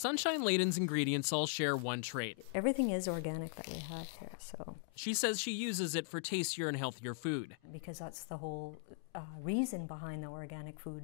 Sunshine Layden's ingredients all share one trait. Everything is organic that we have here, so. She says she uses it for tastier and healthier food. Because that's the whole uh, reason behind the organic food,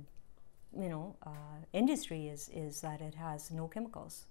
you know, uh, industry is is that it has no chemicals.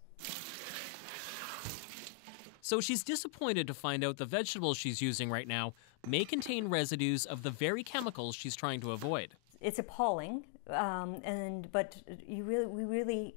So she's disappointed to find out the vegetables she's using right now may contain residues of the very chemicals she's trying to avoid. It's appalling, um, and but you really, we really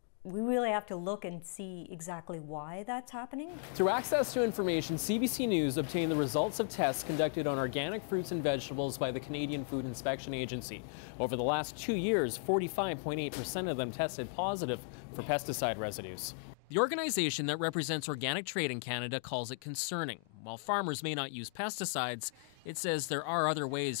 we really have to look and see exactly why that's happening. Through access to information, CBC News obtained the results of tests conducted on organic fruits and vegetables by the Canadian Food Inspection Agency. Over the last two years, 45.8% of them tested positive for pesticide residues. The organization that represents organic trade in Canada calls it concerning. While farmers may not use pesticides, it says there are other ways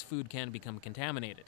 food can become contaminated.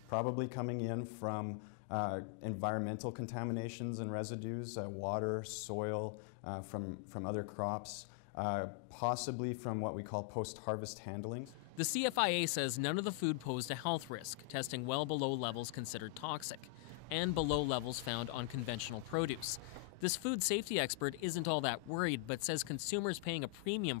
Probably coming in from uh, environmental contaminations and residues, uh, water, soil, uh, from, from other crops, uh, possibly from what we call post-harvest handling. The CFIA says none of the food posed a health risk, testing well below levels considered toxic, and below levels found on conventional produce. This food safety expert isn't all that worried, but says consumers paying a premium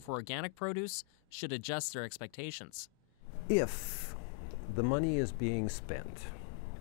for organic produce should adjust their expectations. If the money is being spent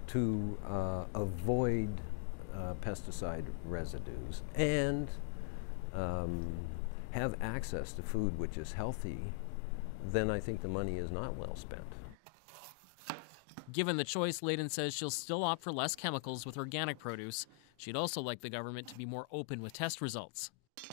to uh, avoid uh, pesticide residues and um, have access to food which is healthy, then I think the money is not well spent. Given the choice, Layden says she'll still opt for less chemicals with organic produce. She'd also like the government to be more open with test results.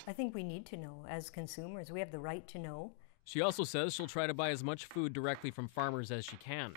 I think we need to know as consumers. We have the right to know. She also says she'll try to buy as much food directly from farmers as she can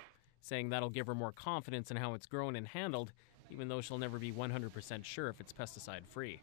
saying that'll give her more confidence in how it's grown and handled, even though she'll never be 100% sure if it's pesticide free.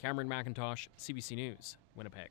Cameron McIntosh, CBC News, Winnipeg.